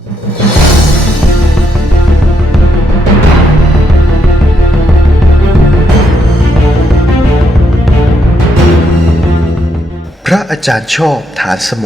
พระอาจารย์ชอบฐานสโม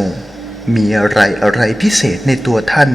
มีอะไรอะไรพิเศษในตัวท่าน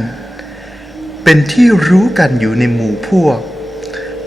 เป็นที่รู้กันอยู่ในหมู่พวก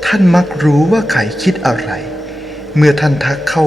ท่านมักรู้ว่าใครคิดอะไร เมื่อท่านทักเข้า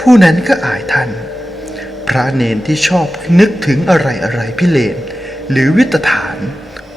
ผู้นั้นก็อายท่าน พระเนนที่ชอบนึกถึงอะไรอะไรพิเรน หรือวิตฐาน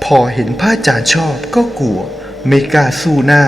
พอเห็นพระอาจารย์ชอบก็กลัวไม่กล้าสู้หน้า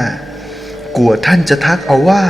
กลัวท่านจะทักเอาว่า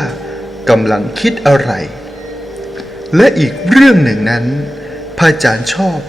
กำลังคิดอะไร และอีกเรื่องหนึ่งนั้น พระอาจารย์ชอบ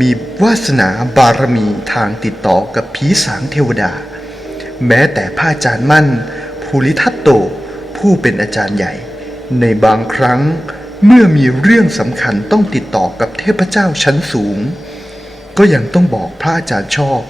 มีวาสนาบารมีทางติดต่อกับผีสางเทวดา แม้แต่พระอาจารย์มั่นภูริทัตโตผู้เป็นอาจารย์ใหญ่ ในบางครั้งเมื่อมีเรื่องสำคัญต้องติดต่อกับเทพเจ้าชั้นสูง ก็ยังต้องบอกพระอาจารย์ชอบ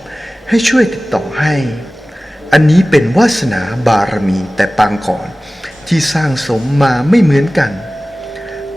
ให้ช่วยติดต่อให้ อันนี้เป็นวาสนาบารมีแต่ปางก่อน ที่สร้างสมมาไม่เหมือนกัน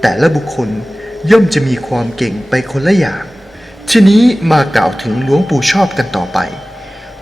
แต่ละบุคคลย่อมจะมีความเก่งไปคนละอย่าง ทีนี้มากล่าวถึงหลวงปู่ชอบกันต่อไป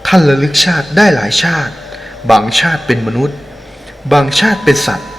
ท่านระลึกชาติได้หลายชาติ บางชาติเป็นมนุษย์ บางชาติเป็นสัตว์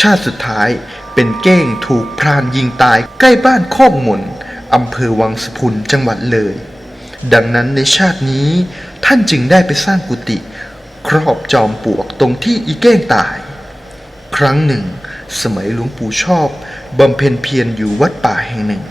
ชาติสุดท้ายเป็นเก้งถูกพรานยิงตายใกล้บ้านโคกหมน อำเภอวังสะพุนจังหวัดเลย ดังนั้นในชาตินี้ท่านจึงได้ไปสร้างกุฏิครอบจอมปลวกตรงที่อีเก้งตาย ครั้งหนึ่ง สมัยหลวงปู่ชอบบำเพ็ญเพียรอยู่วัดป่าแห่งหนึ่ง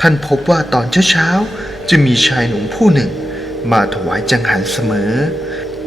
ท่านพบว่าตอนเช้าๆจะมีชายหนุ่มผู้หนึ่ง มาถวายจังหันเสมอ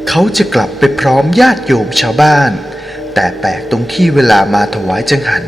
เขาจะกลับไปพร้อมญาติโยมชาวบ้าน แต่แปลกตรงที่เวลามาถวายจังหัน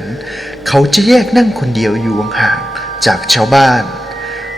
เขาจะแยกนั่งคนเดียวอยู่ห่าง จากชาวบ้าน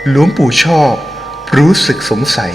หลวงปู่ชอบ รู้สึกสงสัย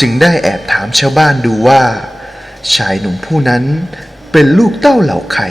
จึงได้แอบถามชาวบ้านดูว่า ชายหนุ่มผู้นั้นเป็นลูกเต้าเหล่าไข่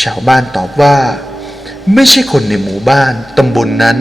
ชาวบ้านตอบว่า ไม่ใช่คนในหมู่บ้านตำบลนนั้น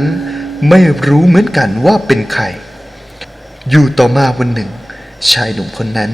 ไม่รู้เหมือนกันว่าเป็นใครอยู่ต่อมาวันหนึ่ง ชายหนุ่มคนนั้น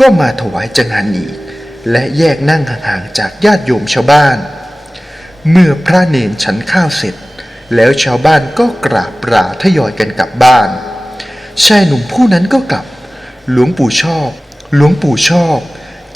ก็มาถวายจังหันอีก และแยกนั่งห่างๆจากญาติโยมชาวบ้าน เมื่อพระเนนฉันข้าวเสร็จ แล้วชาวบ้านก็กราบปลาทยอยกันกลับบ้าน ชายหนุ่มผู้นั้นก็กลับ หลวงปู่ชอบ หลวงปู่ชอบ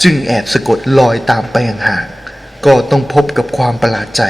จึงแอบสะกดลอยตามไปห่างๆก็ต้องพบกับความประหลาดใจ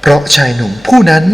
เพราะชายหนุ่มผู้นั้น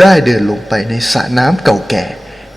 ได้เดินลงไปในสระน้ำเก่าแก่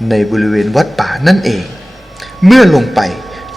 ในบริเวณวัดป่านั่นเอง เมื่อลงไป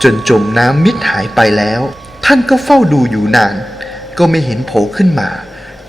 จนจมน้ำมิดหายไปแล้ว ท่านก็เฝ้าดูอยู่นาน ก็ไม่เห็นโผล่ขึ้นมา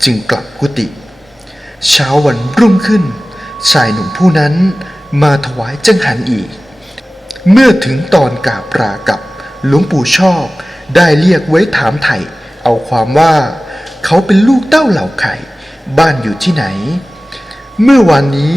จึงกลับกุฏิ เช้าวันรุ่งขึ้น ชายหนุ่มผู้นั้นมาถวายจังหันอีก เมื่อถึงตอนกาบลากับหลวงปู่ชอบ ได้เรียกไว้ถามไถ่เอาความว่า เขาเป็นลูกเต้าเหล่าไข่ บ้านอยู่ที่ไหน เมื่อวานนี้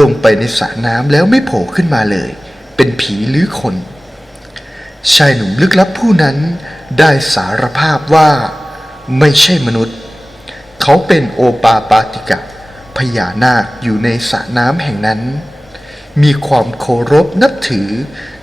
ลงไปในสระน้ำแล้วไม่โผล่ขึ้นมาเลย เป็นผีหรือคน ชายหนุ่มลึกลับผู้นั้นได้สารภาพว่า ไม่ใช่มนุษย์ เขาเป็นโอปาปาติกะ พญานาคอยู่ในสระน้ำแห่งนั้น มีความเคารพนับถือ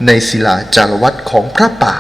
ในศิลาจารวัตของพระป่า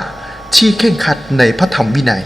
ที่เข่งคัดในพระธรรมวินัย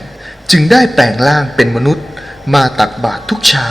จึงได้แปลงร่างเป็นมนุษย์มาตักบาตรทุกเช้า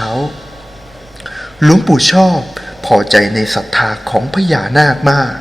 หลวงปู่ชอบพอใจในศรัทธาของพญานาคมาก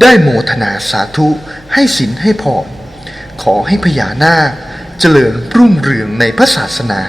ได้โมทนาสาธุให้ศีลให้พรขอให้พญานาคเจริญรุ่งเรืองในพระศาสนา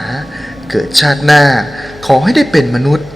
เกิดชาติหน้าขอให้ได้เป็นมนุษย์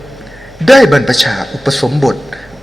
ได้บรรพชาอุปสมบท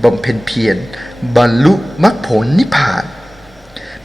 บำเพ็ญเพียรบรรลุมรรคผลนิพพาน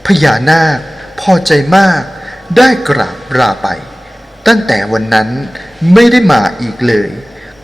พญานาคพอใจมากได้กราบลาไป ตั้งแต่วันนั้นไม่ได้มาอีกเลย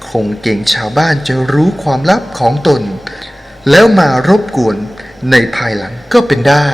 คงเก่งชาวบ้านจะรู้ความลับของตน แล้วมารบกวนในภายหลังก็เป็นได้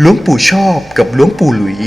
หลวงปู่ชอบกับหลวงปู่หลุย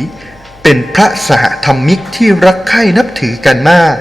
เป็นพระสหธรรมิกที่รักใคร่นับถือกันมาก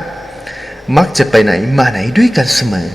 มักจะไปไหนมาไหนด้วยกันเสมอ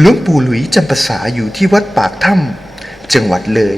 หลวงปู่หลุยจำปาษาอยู่ที่วัดปากถ้ำจังหวัดเลย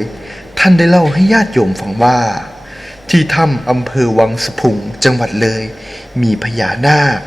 ท่านได้เล่าให้ญาติโยมฟังว่า ที่ถ้ำอำเภอวังสะพุงจังหวัดเลย มีพญานาค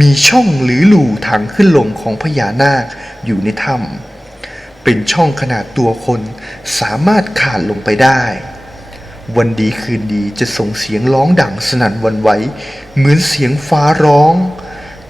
มีช่องหรือหลู่ทางขึ้นลงของพญานาคอยู่ในถ้ำเป็นช่องขนาดตัวคนสามารถขาดลงไปได้ วันดีคืนดีจะส่งเสียงร้องดังสนั่นวันไหวเหมือนเสียงฟ้าร้อง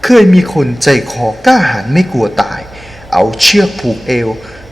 เคยมีคนใจคอกล้าหาญไม่กลัวตาย เอาเชือกผูกเอว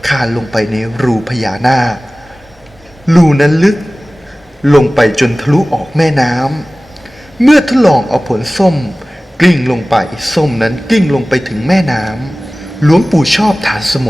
คานลงไปในรูพญานาครูนั้นลึก ลงไปจนทะลุออกแม่น้ำเมื่อทดลองเอาผลส้ม กลิ้งลงไปส้มนั้นกลิ้งลงไปถึงแม่น้ำหลวงปู่ชอบฐานสโม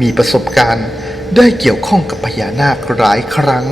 มีประสบการณ์ได้เกี่ยวข้องกับพญานาคหลายครั้ง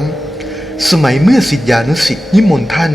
สมัยเมื่อสิทธิานุสิทธินิมนต์ท่าน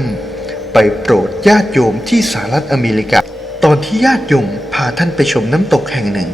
ไปโปรดญาติโยมที่สหรัฐอเมริกา ตอนที่ญาติโยมพาท่านไปชมน้ำตกแห่งหนึ่ง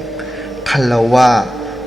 ท่านเล่าว่า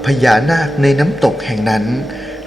พญานาคในน้ำตกแห่งนั้น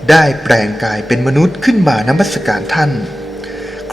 ได้แปลงกายเป็นมนุษย์ขึ้นมานมัสการท่าน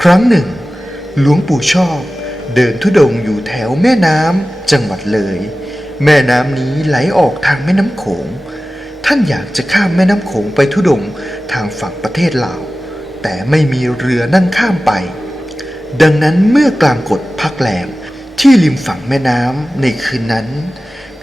ครั้งหนึ่ง หลวงปู่ชอบเดินทุดงค์อยู่แถวแม่น้ำจังหวัดเลย แม่น้ำนี้ไหลออกทางแม่น้ำโขง ท่านอยากจะข้ามแม่น้ำโขงไปทุดงค์ทางฝั่งประเทศลาว แต่ไม่มีเรือนั่งข้ามไป ดังนั้นเมื่อกลางกฎพักแรมที่ริมฝั่งแม่น้ำในคืนนั้น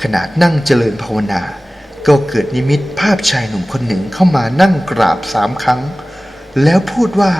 ขณะนั่งเจริญภาวนา ก็เกิดนิมิตภาพชายหนุ่มคนหนึ่งเข้ามานั่งกราบสามครั้ง แล้วพูดว่า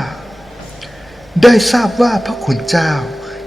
ได้ทราบว่าพระคุณเจ้า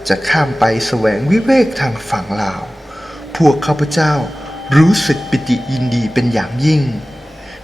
จะข้ามไปแสวงวิเวกทางฝั่งลาว พวกข้าพเจ้ารู้สึกปิติยินดีเป็นอย่างยิ่ง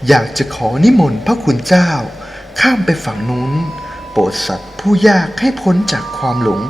อยากจะขอนิมนต์พระคุณเจ้า ข้ามไปฝั่งนู้น โปรดสัตว์ผู้ยากให้พ้นจากความหลง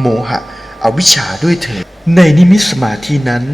โมหะ อวิชชาด้วยเถิดในนิมิตสมาธินั้น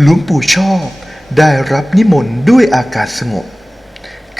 หลวงปู่ชอบได้รับนิมนต์ด้วยอากาศสงบ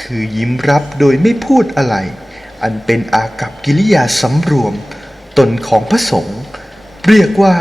คือยิ้มรับโดยไม่พูดอะไร อันเป็นอากับกิริยาสำรวม ตนของพระสงฆ์เรียกว่า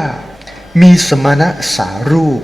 มีสมณะสารูป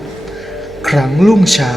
ครั้งรุ่งเช้า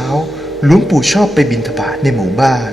หลวงปู่ชอบไปบิณฑบาตในหมู่บ้าน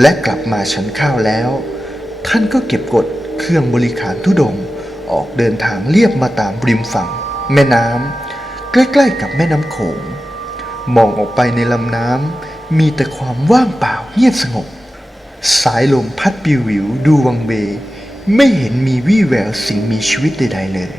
และกลับมาฉันข้าวแล้ว ท่านก็เก็บกดเครื่องบริขารทุดงค์ออกเดินทางเลียบมาตามริมฝั่ง แม่น้ำใกล้ๆกับแม่น้ำโขง มองออกไปในลำน้ำมีแต่ความว่างเปล่าเงียบสงบ สายลมพัดปิววิวดูวังเว ไม่เห็นมีวี่แววสิ่งมีชีวิตใดๆเลย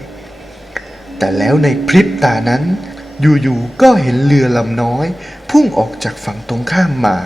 แต่แล้วในพริบตานั้น อยู่ๆก็เห็นเรือลำน้อย พุ่งออกจากฝั่งตรงข้ามมา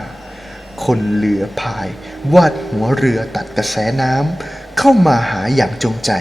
คนเรือพาย วาดหัวเรือตัดกระแสน้ำเข้ามาหาอย่างจงใจ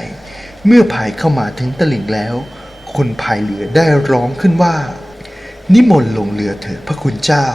เมื่อพายเข้ามาถึงตลิ่งแล้ว คนพายเรือได้ร้องขึ้นว่า นิมนต์ลงเรือเถิดพระคุณเจ้า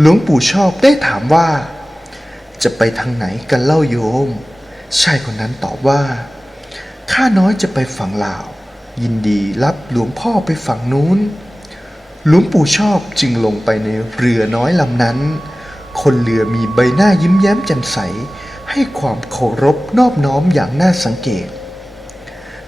หลวงปู่ชอบได้ถามว่า จะไปทางไหนกันเล่าโยม ชายคนนั้นตอบว่า ข้าน้อยจะไปฝั่งลาว ยินดีรับหลวงพ่อไปฝั่งนู้น หลวงปู่ชอบจึงลงไปในเรือน้อยลำนั้น คนเรือมีใบหน้ายิ้มแย้มแจ่มใส ให้ความเคารพนอบน้อมอย่างน่าสังเกต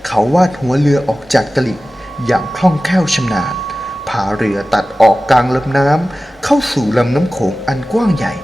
เขาวาดหัวเรือออกจากตลิ่งอย่างคล่องแคล่วชำนาญ พาเรือตัดออกกลางลำน้ำเข้าสู่ลำน้ำโขงอันกว้างใหญ่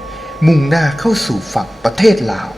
มุ่งหน้าเข้าสู่ฝั่งประเทศลาว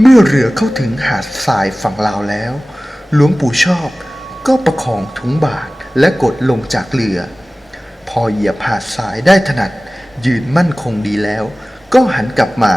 เมื่อเรือเข้าถึงหาดทรายฝั่งลาวแล้ว หลวงปู่ชอบก็ประคองถุงบาทและกดลงจากเรือ พอเหยียบหาดทรายได้ถนัด ยืนมั่นคงดีแล้ว ก็หันกลับมา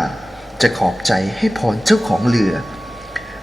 จะขอบใจให้พรเจ้าของเรือ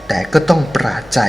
แต่ก็ต้องปราดใจ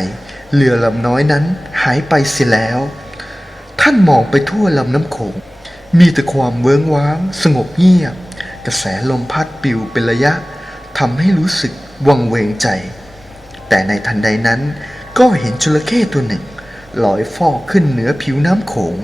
เรือลำน้อยนั้นหายไปเสียแล้ว ท่านมองไปทั่วลำน้ำโขง มีแต่ความเวิ้งว้าง สงบเงียบ กระแสลมพัดปลิวเป็นระยะทำให้รู้สึกวังเวงใจ แต่ในทันใดนั้นก็เห็นจระเข้ตัวหนึ่งลอยฟอกขึ้นเหนือผิวน้ำโขง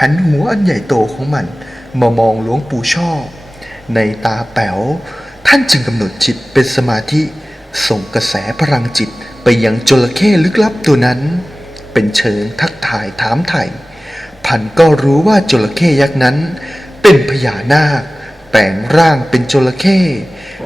หันหัวอันใหญ่โตของมัน มามองหลวงปู่ชอบในตาแป๋ว ท่านจึงกำหนดจิตเป็นสมาธิ ส่งกระแสพลังจิตไปยังจระเข้ลึกลับตัวนั้น เป็นเชิงทักทายถามไถ่ พันก็รู้ว่าจระเข้ยักษ์นั้น เป็นพญานาค แปลงร่างเป็นจระเข้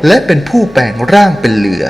และเป็นผู้แปลงร่างเป็นเรือ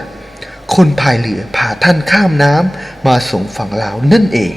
คนพายเรือพาท่านข้ามน้ำมาส่งฝั่งลาวนั่นเอง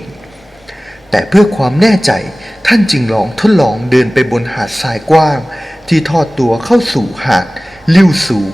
แต่เพื่อความแน่ใจท่านจึงลองทดลองเดินไปบนหาดทรายกว้าง ที่ทอดตัวเข้าสู่หาดลิ้วสูง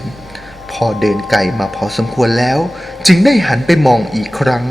พอเดินไกลมาพอสมควรแล้ว จึงได้หันไปมองอีกครั้ง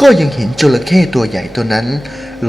ก็ยังเห็นจระเข้ตัวใหญ่ตัวนั้น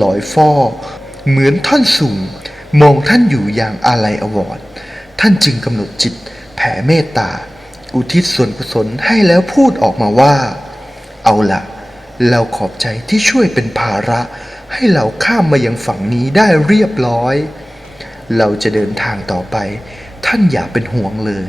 ลอยฟอเหมือนท่านสูง มองท่านอยู่อย่างอาลัยอวรณ์ท่านจึงกำหนดจิตแผ่เมตตา อุทิศส่วนกุศลให้แล้วพูดออกมาว่า เอาละเราขอบใจที่ช่วยเป็นภาระ ให้เราข้ามมายังฝั่งนี้ได้เรียบร้อย เราจะเดินทางต่อไป ท่านอย่าเป็นห่วงเลย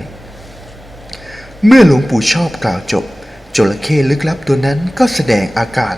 เมื่อหลวงปู่ชอบกล่าวจบจระเข้ลึกลับตัวนั้นก็แสดงอาการ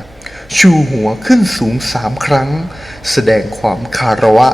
ชูหัวขึ้นสูงสามครั้ง แสดงความคาระวะ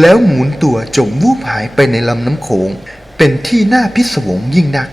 แล้วหมุนตัวจมวูบหายไปในลำน้ำโขง เป็นที่น่าพิศวงยิ่งนัก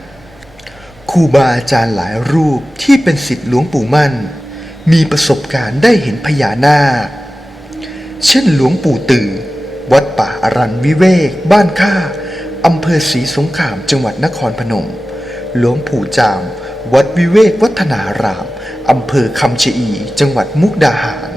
ครูบาอาจารย์หลายรูปที่เป็นศิษย์หลวงปู่มั่น มีประสบการณ์ได้เห็นพญานาค เช่นหลวงปู่ตือวัดป่าอรันวิเวก บ้านค่าอำเภอศรีสงขามจังหวัดนครพนม หลวงปู่จาม วัดวิเวกวัฒนาราม อำเภอคำชะอี จังหวัดมุกดาหาร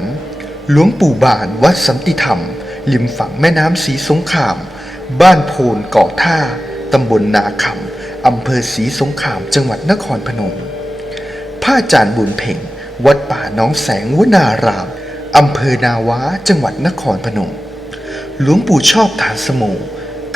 หลวงปู่บานวัดสันติธรรม ริมฝั่งแม่น้ำสีสงขาม บ้านโพนเกาะท่าตำบลนาคำอำเภอสีสงขาม จังหวัดนครพนมพระอาจารย์บุญเพ่ง วัดป่าน้องแสงวนารามอำเภอนาวาจังหวัดนครพนม หลวงปู่ชอบฐานสโม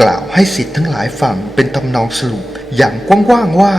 กล่าวให้สิทธิ์ทั้งหลายฟังเป็นทำนองสรุปอย่างกว้างๆว่า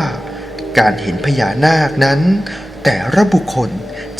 การเห็นพญานาคนั้น แต่ละบุคคล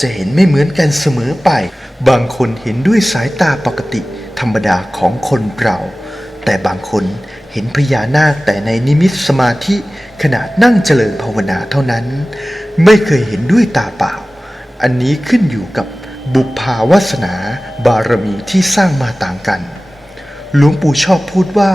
จะเห็นไม่เหมือนกันเสมอไป บางคนเห็นด้วยสายตาปกติธรรมดาของคนเรา แต่บางคนเห็นพญานาคแต่ในนิมิตสมาธิขณะนั่งเจริญภาวนาเท่านั้น ไม่เคยเห็นด้วยตาเปล่า อันนี้ขึ้นอยู่กับบุพภาวาสนาบารมีที่สร้างมาต่างกัน หลวงปู่ชอบพูดว่า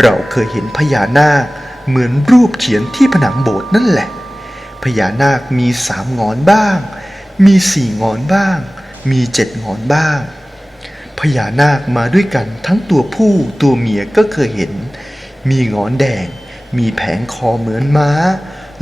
เราเคยเห็นพญานาคเหมือนรูปเขียนที่ผนังโบสถ์นั่นแหละ พญานาคมีสามงอนบ้าง มีสี่งอนบ้าง มีเจ็ดงอนบ้าง พญานาคมาด้วยกันทั้งตัวผู้ตัวเมียก็เคยเห็น มีงอนแดง มีแผงคอเหมือนม้า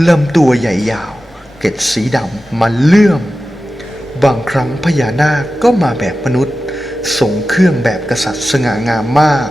ลำตัวใหญ่ยาว เกล็ดสีดำมันเลื่อม บางครั้งพญานาคก็มาแบบมนุษย์ทรงเครื่องแบบกษัตริย์สง่างามมาก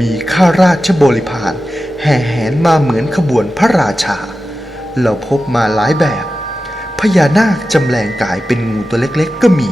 มีข้าราชบริพารแห่แหนมาเหมือนขบวนพระราชา เราพบมาหลายแบบ พญานาคจำแรงกายเป็นงูตัวเล็กๆ ก็มี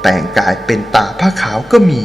แปลงกายเป็นตาผ้าขาวก็มี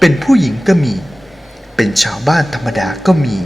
เป็นผู้หญิงก็มี เป็นชาวบ้านธรรมดาก็มี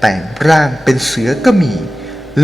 แต่งร่างเป็นเสือก็มี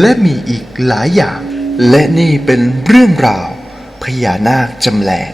และมีอีกหลายอย่าง และนี่เป็นเรื่องราว พญานาคจำแรง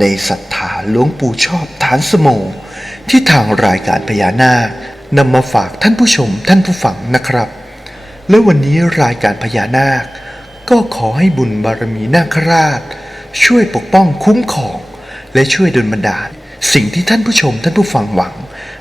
ในศรัทธาหลวงปู่ชอบฐานสโม ที่ทางรายการพญานาคนำมาฝากท่านผู้ชมท่านผู้ฟังนะครับ และวันนี้รายการพญานาค ก็ขอให้บุญบารมีนาคราช ช่วยปกป้องคุ้มครอง และช่วยดลบันดาล สิ่งที่ท่านผู้ชมท่านผู้ฟังหวัง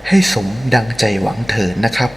ให้สมดังใจหวังเถิดนะครับ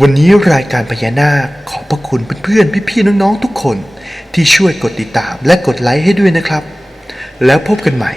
วันนี้รายการพญานาคขอพระคุณเพื่อนๆพี่ๆน้องๆทุกคน ที่ช่วยกดติดตามและกดไลค์ให้ด้วยนะครับ แล้วพบกันใหม่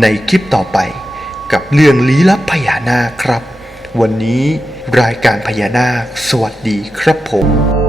ในคลิปต่อไป กับเรื่องลี้ลับพญานาคครับ วันนี้ รายการพญานาค สวัสดีครับผม